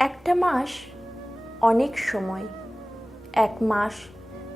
একটা মাস অনেক সময়। এক মাস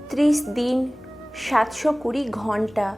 ত্রিশ দিন সাতশো কুড়ি ঘণ্টা।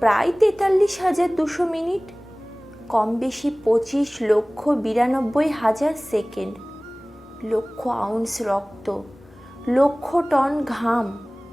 প্রায় তেতাল্লিশ হাজার দুশো মিনিট কম বেশি পঁচিশ লক্ষ বিরানব্বই হাজার সেকেন্ড। লক্ষ আউন্স রক্ত, লক্ষ টন ঘাম,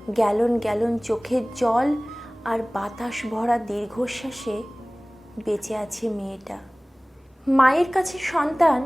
গ্যালন গ্যালন চোখের জল আর বাতাস ভরা দীর্ঘশ্বাসে বেঁচে আছে মেয়েটা। মায়ের কাছে সন্তান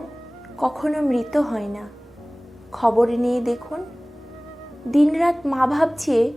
কখনো মৃত হয় না। খবর নিয়ে দেখুন, দিনরাত মা ভাবছে,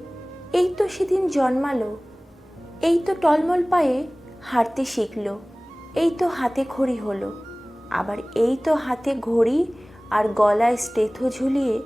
এই তো সেদিন জন্মালো, এই তো টলমল পায়ে হাঁটতে শিখলো, এই তো হাতে খড়ি হলো, আবার এই তো হাতে ঘড়ি আর গলায় স্টেথো ঝুলিয়ে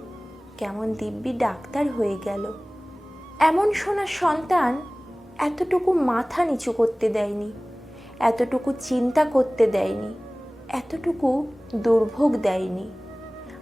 কেমন দিব্যি ডাক্তার হয়ে গেল। এমন শোনার সন্তান এতটুকু মাথা নিচু করতে দেয়নি, এতটুকু চিন্তা করতে দেয়নি। এতটুকু দুর্ভোগ দেয়নি।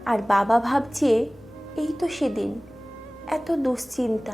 আর বাবা ভাবছে, এই তো সেদিন। এত দুশ্চিন্তা,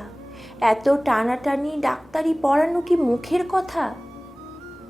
এত টানাটানি ডাক্তারি পড়ানো কি মুখের কথা?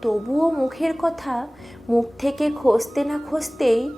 তবুও মুখের কথা মুখ থেকে খসতে না খসতেই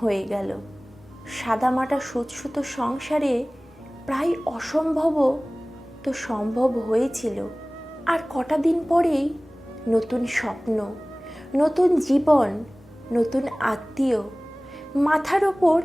হয়ে গেল। সাদামাটা সুতসুতো সংসারে প্রায় অসম্ভবও তো সম্ভব হয়েছিল। আর কটা দিন পরেই নতুন স্বপ্ন, নতুন জীবন নতুন আত্মীয়। মাথার ওপর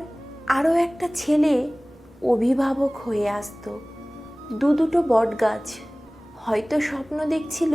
আরও একটা ছেলে অভিভাবক হয়ে আসতো। দু দুটো বট গাছ হয়তো স্বপ্ন দেখছিল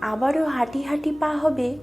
আবারও হাঁটি হাঁটি পা হবে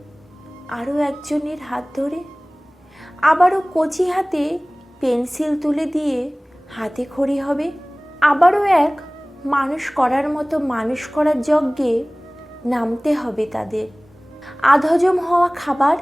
আরও একজনের হাত ধরে। আবারও কচি হাতে পেন্সিল তুলে দিয়ে হাতে খড়ি হবে। আবারও এক মানুষ করার মতো মানুষ করার যজ্ঞে নামতে হবে তাদের। আধহজম হওয়া খাবার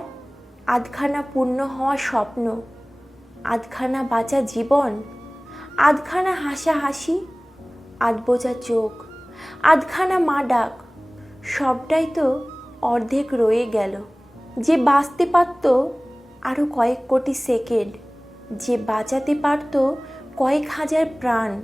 আধখানা পূর্ণ হওয়া স্বপ্ন, আধখানা বাঁচা জীবন, আধখানা হাসা হাসি আধ বোঝা চোখ, আধখানা মা ডাক, সবটাই তো অর্ধেক রয়ে গেল। যে বাঁচতে পারত আরও কয়েক কোটি সেকেন্ড, যে বাঁচাতে পারত কয়েক হাজার প্রাণ,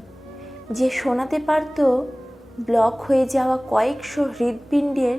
যে শোনাতে পারত ব্লক হয়ে যাওয়া কয়েকশো হৃৎপিণ্ডের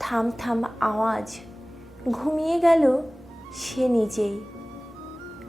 থাম থাম আওয়াজ। ঘুমিয়ে গেল সে নিজেই।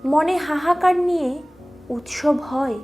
মনে হাহাকার নিয়ে উৎসব হয়।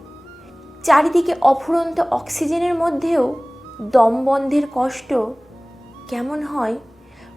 চারিদিকে অফুরন্ত অক্সিজেনের মধ্যেও দম বন্ধের কষ্ট কেমন হয়,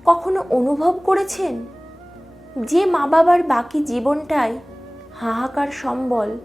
কখনো অনুভব করেছেন? যে মা বাবার বাকি জীবনটাই হাহাকার সম্বল,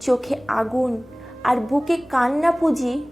চোখে আগুন আর বুকে কান্না পুঁজি,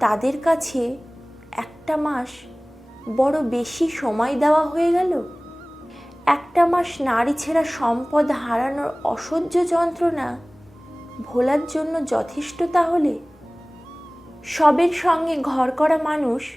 তাদের কাছে একটা মাস বড় বেশি সময় দেওয়া হয়ে গেল? একটা মাস নারী ছেঁড়া সম্পদ হারানোর অসহ্য যন্ত্রণা ভোলার জন্য যথেষ্ট তাহলে? সবের সঙ্গে ঘর করা মানুষ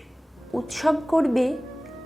উৎসব করবে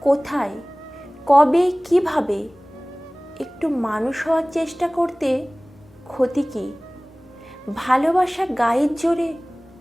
কোথায়? কবে, কীভাবে? একটু মানুষ হওয়ার চেষ্টা করতে ক্ষতি কী? ভালোবাসা গায়ের জোরে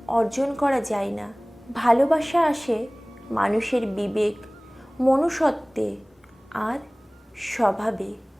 অর্জন করা যায় না। ভালোবাসা আসে মানুষের বিবেক, মনুষ্যত্বে। আর স্বভাবে